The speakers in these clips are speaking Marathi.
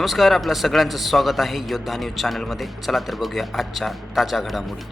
नमस्कार आपल्या सगळ्यांचं स्वागत आहे योद्धा न्यूज चॅनलमध्ये चला तर बघूया आजच्या ताज्या घडामोडी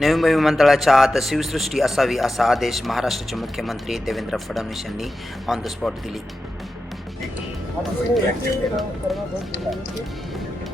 नवी मुंबई विमानतळाच्या आत शिवसृष्टी असावी असा आदेश महाराष्ट्राचे मुख्यमंत्री देवेंद्र फडणवीस यांनी ऑन द स्पॉट दिली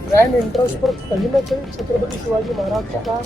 ग्रँड एंट्रेंस पर कहीं ना कहीं छत्रपति शिवाजी महाराज का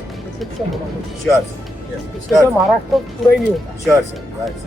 लिए महाराष्ट्र पूरा ही नहीं होता। श्योर सर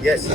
यस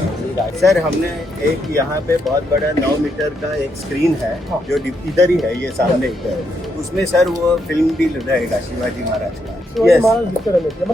सर हमने एक यहाँ पे बहुत बड़ा नौ मीटर का एक स्क्रीन है हाँ। जो इधर ही है ये सामने इधर उसमें सर वो फ़िल्म भी रहेगा शिवाजी महाराज का। यस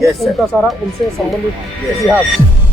यस मतलब सारा उनसे संबंधित इतिहास।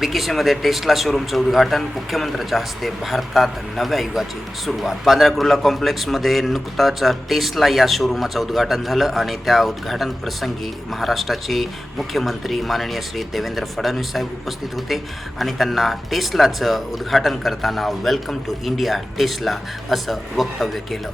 बीकेसीमध्ये टेस्ला शोरूमचं उद्घाटन मुख्यमंत्र्यांच्या हस्ते भारतात नव्या युगाची सुरुवात. बांद्रा कुर्ला कॉम्प्लेक्समध्ये नुकताच टेस्ला या शोरूमाचं उद्घाटन झालं आणि त्या उद्घाटन प्रसंगी महाराष्ट्राचे मुख्यमंत्री माननीय श्री देवेंद्र फडणवीस साहेब उपस्थित होते आणि त्यांना टेस्लाचं उद्घाटन करताना वेलकम टू इंडिया टेस्ला असं वक्तव्य केलं.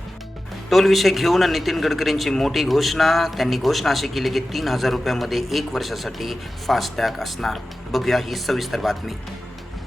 टोलविषय घेऊन नितीन गडकरींची मोठी घोषणा. त्यांनी घोषणा अशी केली की तीन हज़ार रुपयामध्ये एक वर्षासाठी फास्टॅग असणार. बघूया ही सविस्तर बातमी.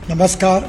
नमस्कार.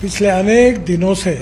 पिछले अनेक दिनों से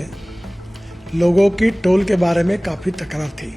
लोगों की टोल के बारे में काफ़ी तकरार थी।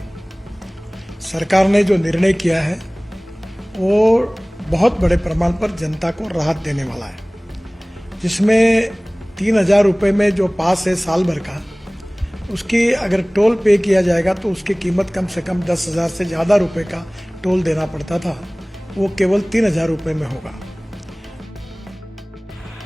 सरकार ने जो निर्णय किया है, वो बहुत बड़े प्रमाण पर जनता को राहत देने वाला है। जिसमें तीन हज़ार रुपये में जो पास है साल भर का उसकी अगर टोल पे किया जाएगा तो उसकी कीमत कम से कम दस हजार से ज़्यादा रुपए का टोल देना पड़ता था। वो केवल तीन हजार रुपये में होगा।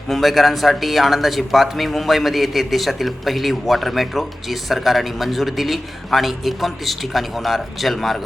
मुंबईकरांसाठी आनंदाची बातमी मुंबईमध्ये येते देशातील पहिली वॉटर मेट्रो जी सरकारने मंजूर दिली आणि एकोणतीस ठिकाणी होणार जलमार्ग.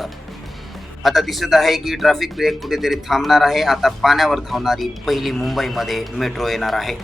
आता दिसत आहे की ट्रॅफिक ब्रेक कुठेतरी थांबणार आहे. आता पाण्यावर धावणारी पहिली मुंबईमध्ये मेट्रो येणार आहे.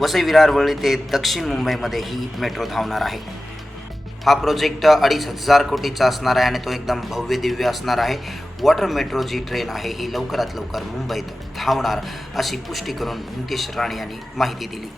वसई विरार वळी ते दक्षिण मुंबईमध्ये ही मेट्रो धावणार आहे. हा प्रोजेक्ट अडीच हजार कोटीचा असणार आहे आणि तो एकदम भव्य दिव्य असणार आहे. वॉटर मेट्रो जी ट्रेन आहे ही लवकरात लवकर मुंबईत धावणार अशी पुष्टी करून नितेश राणे यांनी माहिती दिली.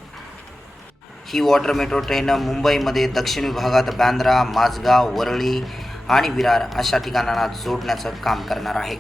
ही वॉटर मेट्रो ट्रेन मुंबईमध्ये दक्षिण विभागात बांद्रा माझगाव वरळी आणि विरार अशा ठिकाणांना जोडण्याचं काम करणार आहे.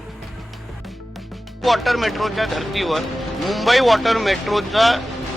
वॉटर मेट्रोच्या धर्तीवर मुंबई वॉटर मेट्रोचा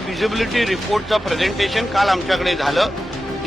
फिजिबिलिटी रिपोर्टचं प्रेझेंटेशन काल आमच्याकडे झालं.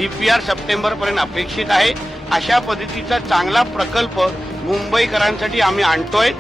डीपीआर सप्टेंबर पर्यंत अपेक्षित आहे. अशा पद्धतीचा चांगला प्रकल्प मुंबईकरांसाठी आम्ही आणतोय.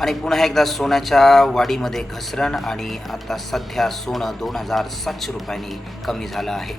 आणि पुन्हा एकदा सोन्याच्या वाढीमध्ये घसरण आणि आता सध्या सोनं दोन हजार सातशे रुपयांनी कमी झालं आहे.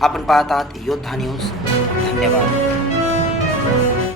आपण पाहत आहात योद्धा न्यूज. धन्यवाद.